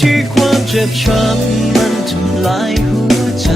ที่ความเจ็บช้ำมันทำลายหัวใจ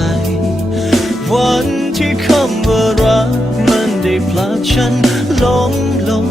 วันที่คำว่ารักมันได้พลาดฉันล้มลง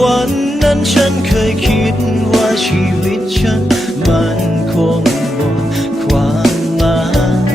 วันนั้นฉันเคยคิดว่าชีวิตฉันมันคงหมดความหมาย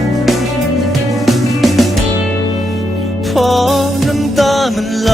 พอน้ำตามันไหล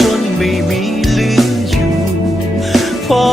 จนไม่มีเหลืออยู่พอ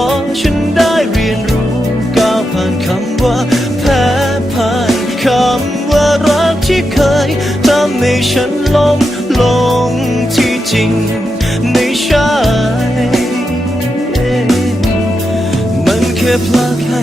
ว่าแพ้พ่ายคำว่ารักที่เคยทำให้ฉันลงลงที่จริงไม่ใช่มันแค่พลากให้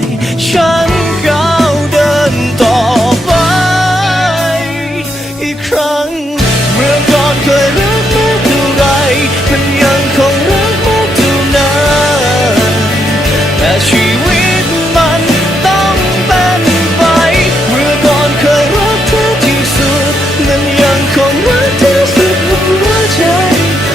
ฉันก้าวเดินต่อ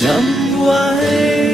จำไว้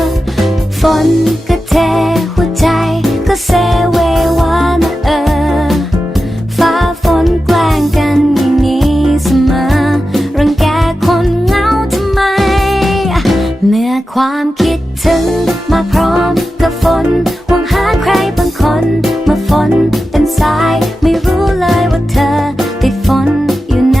ความคิดถึงมาพร้อมกับฝนหวังหาใครบางคนเมื่อฝนเป็นสาย ไม่รู้เลยว่าเธอ ติดฝนอยู่ไหน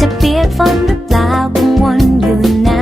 จะเปียกฝนหรือเปล่ากังวลอยู่นะ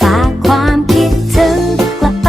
ฝากความคิดถึงกลับไป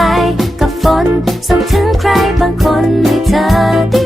กับฝนส่งถึงใครบางคนให้เธอได้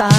ตา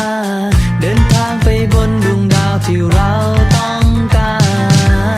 เดินทางไปบนดวงดาวที่เราต้องกา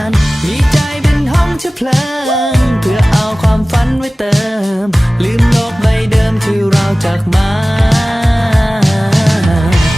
ร มีใจเป็นห้องเชื้อเพลิง เพื่อเอาความฝันไว้เติม ลืมโลกใบเดิมที่เราจากมา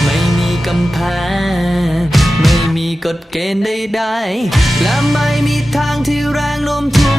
ไม่มีกำแพง ไม่มีกฎเกณฑ์ใดๆและไม่มีทางที่แรงโน้มถ่วง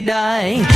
die.